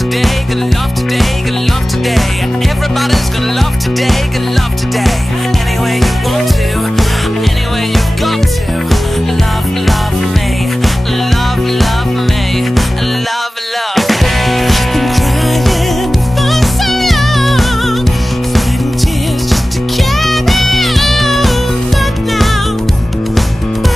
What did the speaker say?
today, gonna love today, gonna love today.